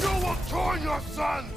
You will torn your sons!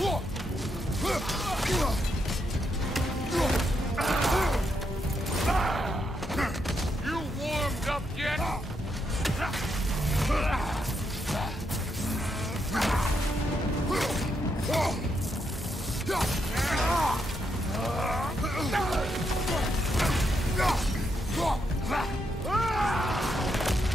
That's all? You were finally showing. You warmed up yet?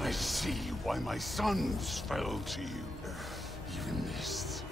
I see why my sons fell to you. Even this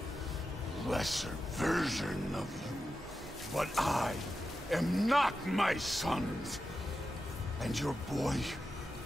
lesser version of you. But I am not my sons. And your boy,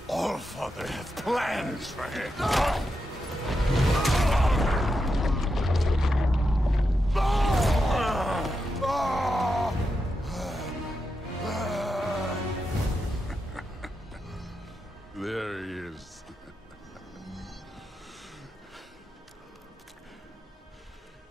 Allfather, have plans for him.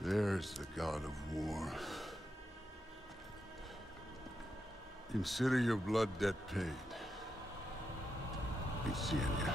There's the god of war. Consider your blood debt paid. Be seeing you.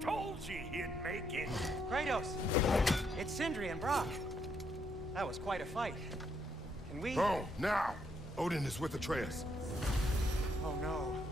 Told you he'd make it. Kratos! It's Sindri and Brok. That was quite a fight. Can we... Oh, now! Odin is with Atreus. Oh no.